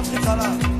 off the color.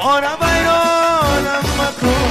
آره بیانم مکن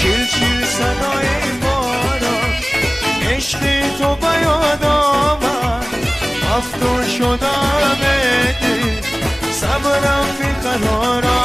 چیل چیل صدای بارا عشق تو بیاد آمد مفتون شدم صبرم بی قرار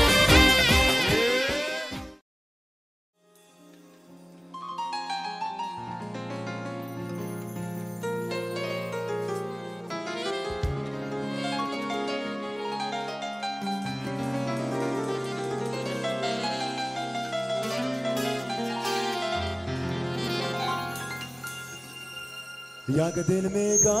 یک دل میگا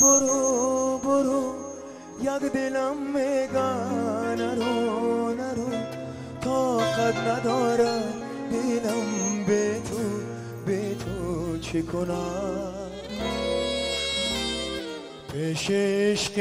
برو برو یک دلم میگا نرو نرو طاقت نداره دلم به تو به تو چه کنم پیش عشق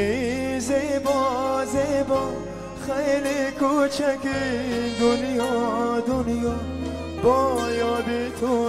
زیبا زیبا خیلی کوچک دنیا دنیا با یاد تو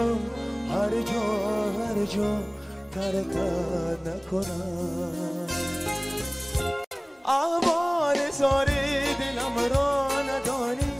هر جا هر جا ترکت نکنم. احوال زاری دلم را ندانی.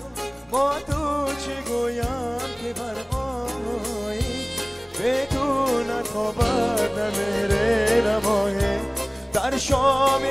با تو چه گویم که برمایی به تو نخوابد نمیره نمایه در شام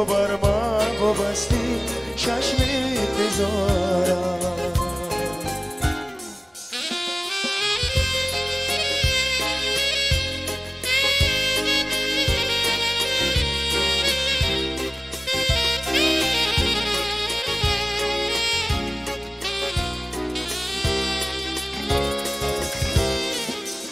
تو بر من وابستی چشمی بذارم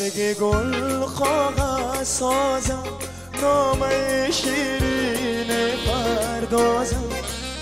برگ گل خواهد سازم. نامه شیرین پردازم.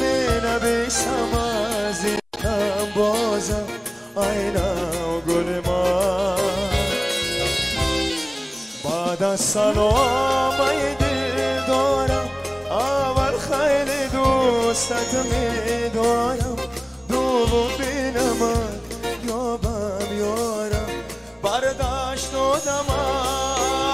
می نبیسم از کم بازم. اینا گل من بعد از سلام ای دل دارم اول خیلی دوستت می دارم دو بینم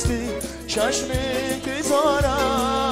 وابستی چشم انتظارم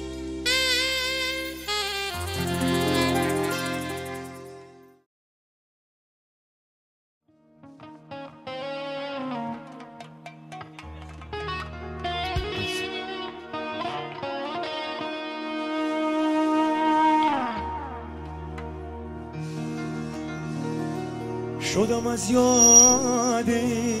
شدم از یادی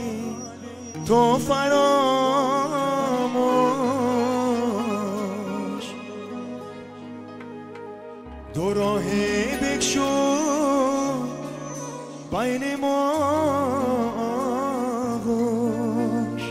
تو فراموش. دو راهی بکشون بین ما آغوش.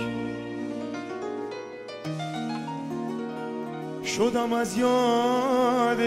شدم از یاد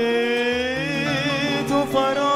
تو فراموش.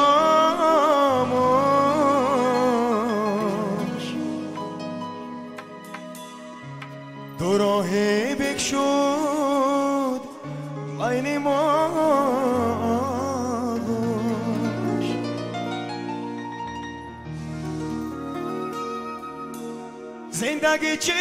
زندگی چیست؟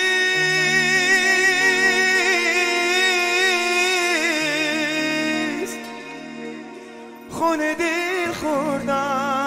خونه دل خوردم.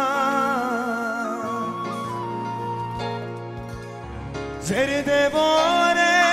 زیر دیواره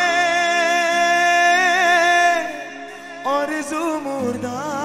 آرزو مردم.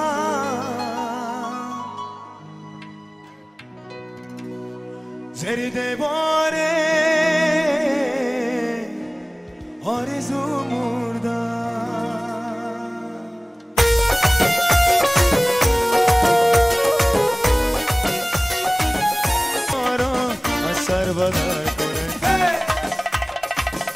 زیر دیواره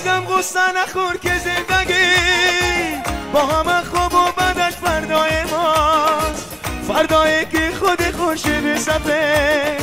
عزیزم غصه نخور که زندگی با همه خوب و بدش فردای ماست. فردایی که خود خوش سفه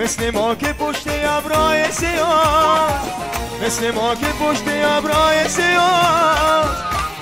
مثل ما که پشت ابرای سیاه. مثل ما که پشت ابرای سیاه.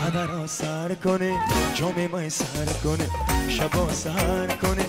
قدر سر کنه جام مای سر کنه. شبا سر کنه.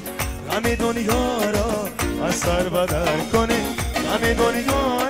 غم دنیا را از سر بدر کنه. غم دنیا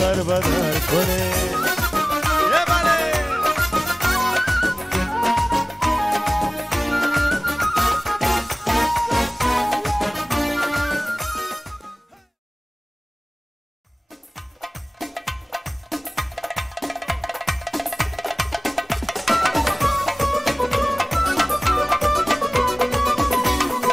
را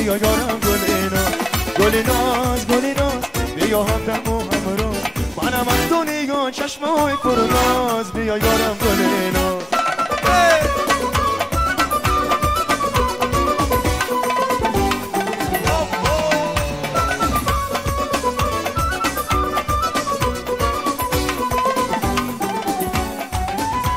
بیا یارم گلی نوز گلی ناز گلی ناز. بیا همدم و همراز منم از دنیا چشمای پر ناز. بیا یارم گل ناز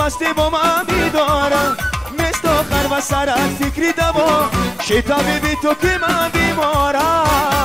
هستی با من بیدارم. مثل آخر و سر فکری دوا. شیطا بی تو که من بیمارم.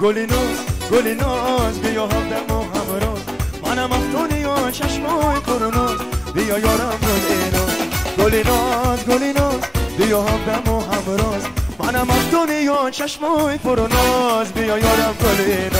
گلی نوز گلی نوز بیا همدم و همراز منم افتونی و چشمای کرونوز بیا یارم گلی نوز گلی نوز گلی نوز بیا همدم و همراز منم از دنیا چشمای پر ناز بیا یارم گلی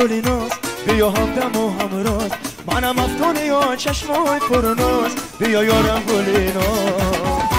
گلی ناز بیا همدم و همراز منم افتونه یا چشمای پر ناز. بیا یارم گلی ناز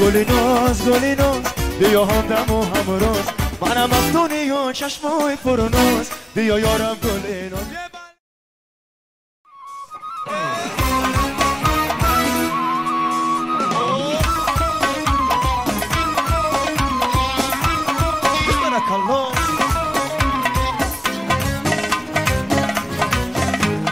گلی ناز گلی ناز بیا همدم و همراز منم افتونه یا چشمای پر ناز. بیا یارم گلی ناز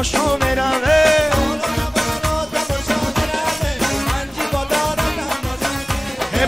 تماشا می‌روه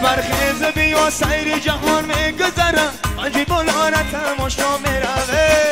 برخیز بیا سیر جهان میگذرم عجیب و را تماشا می‌روه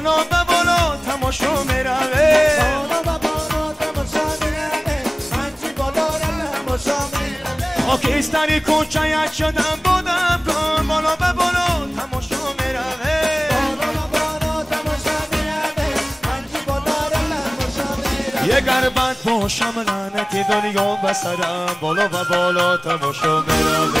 تماشا لعنتی دنیا بسرم بالا و بالا تماشا بروه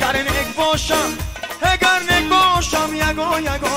در نگ باشم اگر نگ باشم یگو یگو.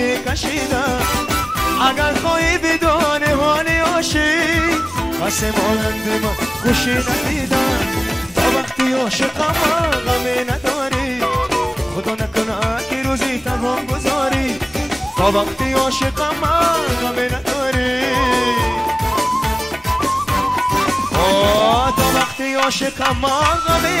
ما غمی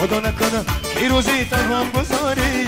خدا نکنه که روزی تنهام بزاری،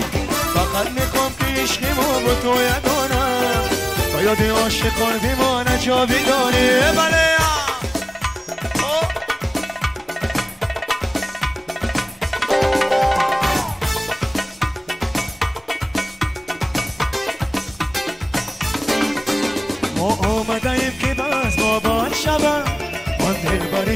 فقط می‌خوام که عشق ما با تو یگانم. تا یاد عاشقان بیمانه جا بیداری بله.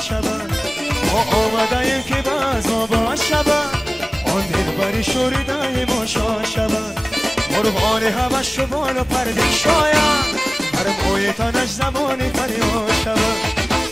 شود. ما آمده که باز ما باز شود. آن باری شوریده ما شاد شود. مرغان همش شو بالا پرده شاید. هر موی تنش زمانی فریاد شود.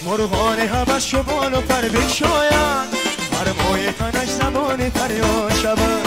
مرغان همش شو بالا پرده شاید. هر موی تنش زمانی فریاد شود.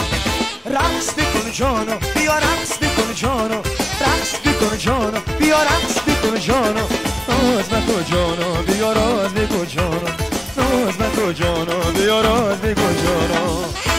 رقص بکن جانو بیا رقص بکن جانو. رقص بکن جانو بیا رقص بکن جانو. ناز نکن جانو بیا راز بکن جانو ناز نکن جانو بیا راز بکن جانو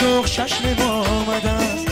شوق چشم ما آمده است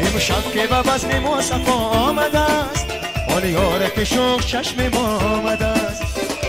امشب که به بزم ما صفا آمده است آن یاره که شوق چشم ما آمده است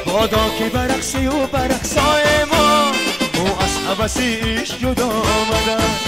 بادا که برقصی و برقصای ما او از عبسیش جدا آمده است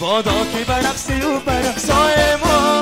بادا که برقصی و برقصای ما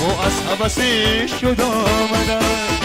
او از عبسیش جدا آمده است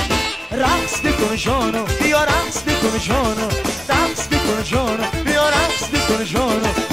رقص بکن جانو بیا رقص بکن جانو رقص بکن جانو بیا رقص بکن جانو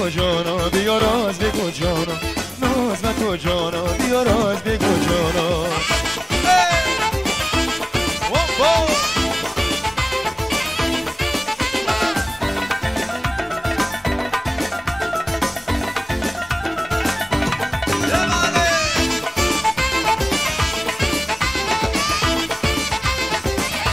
مکن جانو بیا راز بگو جانو ناز مکن جانو بیا راز بگو جانو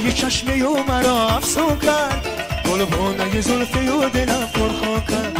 افسانه چشمه و مرا افسون کرد. گلبانه زلفی و دلم پرخون کرد.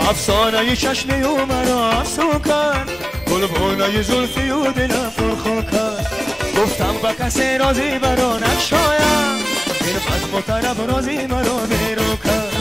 افسانه چشمه و مرا افسون کرد. گلبانه زلفی و دلم پرخون کرد. گفتم با کسی رازی برا نشایم این و طرب رازی مرا بیرون کرد.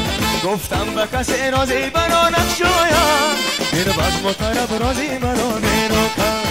گفتم با کسی رازی برا نشایم این و طرب رازی مرا بیرون کرد.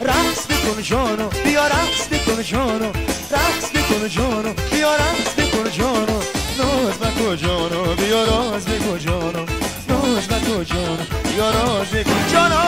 رقص بکن جانو بیا رقص بکن جانو. رقص بکن جانو بیا رقص بکن جانو. ناز بکن جانو بیا راز بگو جانو. ناز بکن جانو بیا راز بگو جانو.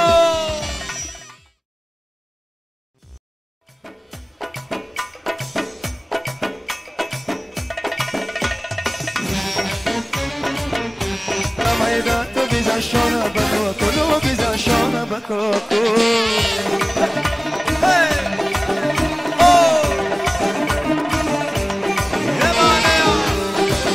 Ramaidan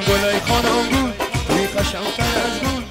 خانم گلای خانم گل توی قشنگتر از گل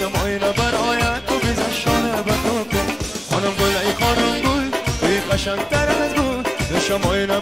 شما اینو برایت تو بزن شانه بکن خانم گلای خانم گل توی قشنگتر از گل شما اینو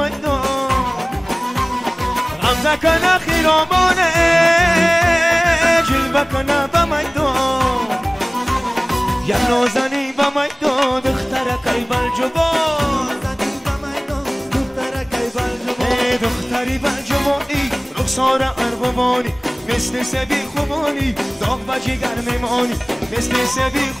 es mi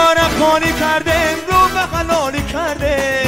یا رفانی کرده رو به حلالی کرده.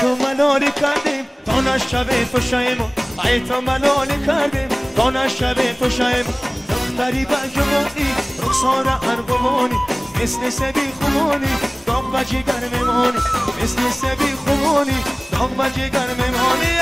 تو ملالی کردیم تا نشبه تو شایم ای تو ملالی کردیم تا نشبه تو شایم دختری برگمانی رخصار ارگمانی مثل سبی خوانی داغ و جگر ممانی مثل سبی خوانی داغ و جگر ممانی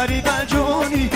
غریب جانی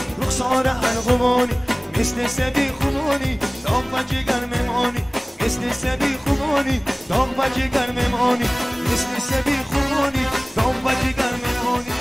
هر غمانی مثل سبی خمانی داغ و جگر ممانی مثل سبی خمانی داغ و جگر ممانی مثل سبی خمانی داغ و جگر ممانی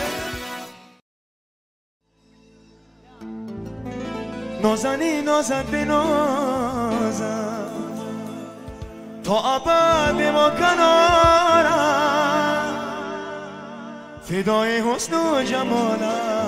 نازنی نازد به نازد تا ابد ما کنارم. فدای حسن و جمالم.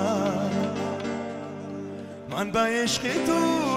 من به عشق تو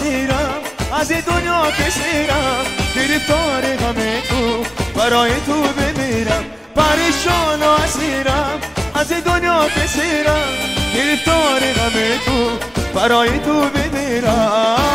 می‌گیرم از این دنیا بشیرم گرفتار همه تو برای تو بمیرم. پریشان و اسیرم از این دنیا بشیرم گرفتار همه تو برای تو بمیرم.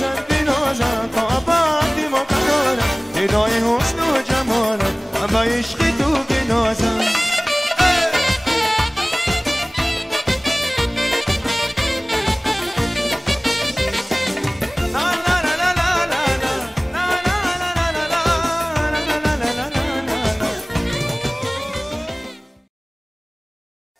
نازنی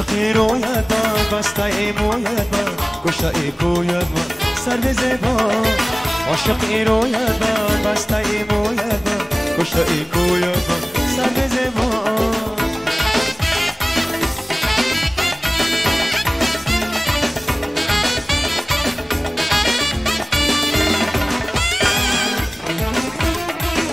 عاشقی رویت با بسته ای مویت با گشته ای کویت با سر به زبا عاشقی رویت با بسته ای مویت با گشته ای کویت با سر به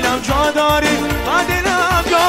دلم جا داری و دلم جا.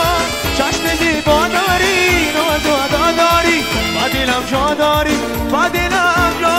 چشم زیبا داری نازادا داری. و دلم جا داری و دلم جا.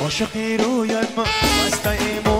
عاشقی رویت ما مسته ای ما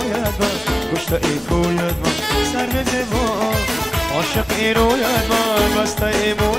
گشته ای کویت ما سر به زبا عاشقی رویت ما مسته ای ما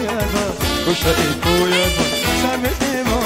گشته ای کویت ما سر به زبا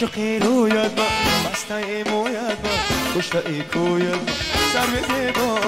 عاشقی رویت با بسته مویت با کشته ای کویت با سر زیبا.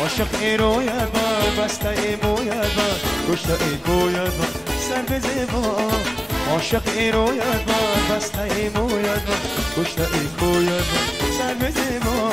عاشقی رویت با بسته مویت با کشته ای کویت با سر زیبا. عاشق ای رویت با بسته مویت با کشته ای کویت با سر زیبا.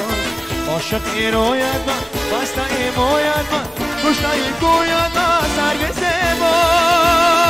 عاشق ای رویت با بسته مویت با کشته ای کویت با سر زیبا.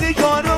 melhor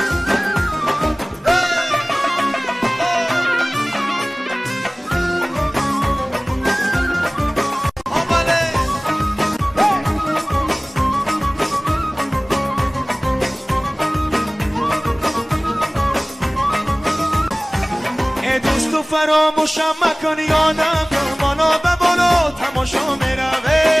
خوشم مکنی آدم مانا به بالا تماشا می‌روه.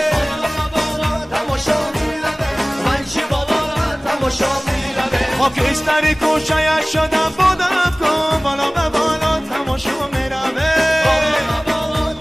خاکش در کوچه شدم بودم کن بالا به بالا تماشا می‌روه. من بابا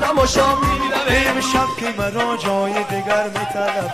تماشا می‌روه؟ امشب که مرا جای دیگر میطلب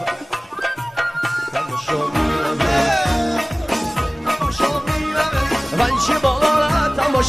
تماشا می‌روه.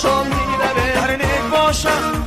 باشم دیدم هر نه باشم.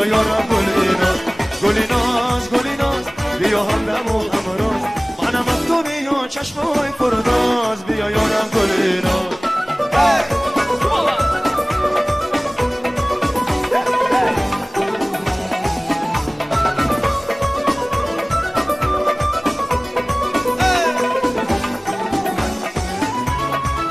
بیا یارم گلی ایناست گلی ناز، گلی ایناست بیا همدم و همراز. منم از دنیا چشمای پرداز بیا یارم گلی ایناست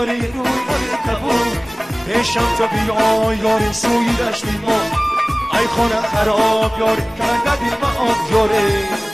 یاری رو کبود پیشم تا بیا یاری سوی دشتی ما ای خانه خراب یاری کرده بی آب یاری.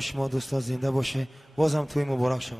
شما دوستان زنده باشه. بازم توی مبارک شما.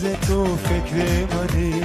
ز تو فکر منی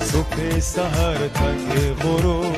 صبح سهر تک غروب.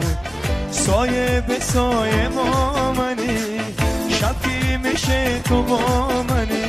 سایه به سایه ما منی شبی میشه تو با منی.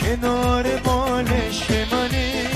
کنار بالش منی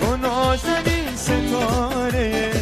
تو نازنین ستاره.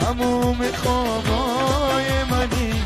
تموم خوابای منی.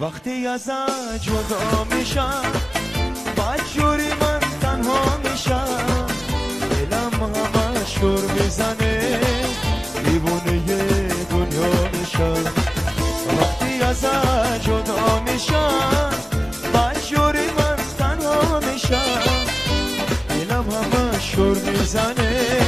وقتی از جدا میشم بدجوری من تنها میشم. همش دور می‌زنه دیوونه دنیا میشم وقتی از جدا میشم مجبوری من تنها میشم دلم همش دور می‌زنه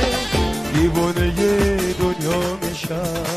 دیوونه دنیا میشم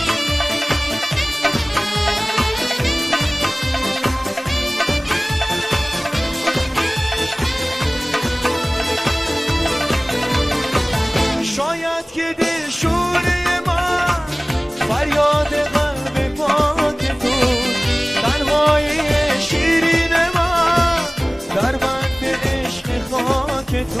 که تو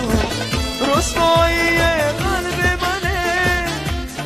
رسوایی قلب منه.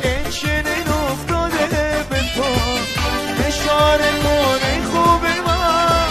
این چنین افتاده به تو. نشاره کنه خوب من.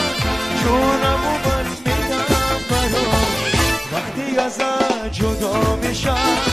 جونم و من میدم برا. وقتی ازت جدا میشم.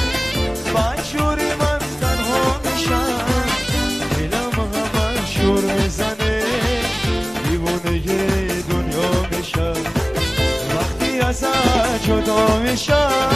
جدا میشم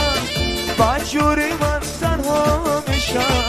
بدجوری من تنها میشم.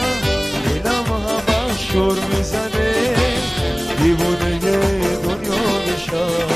دلم همه شور می‌زنه دیوونه دنیا میشم.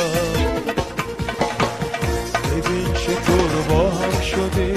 ببین چطور با هم شده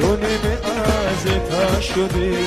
دو نیمه از تا شده.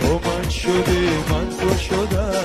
تو من شده من تو شدم.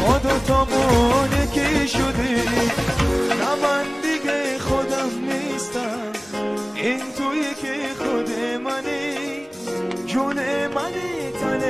ما دوتامون یکی شده. جون منی تن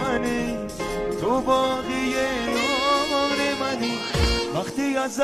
منی. تو باقی عمر منی. وقتی از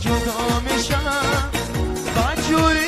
جدا میشم بدجوری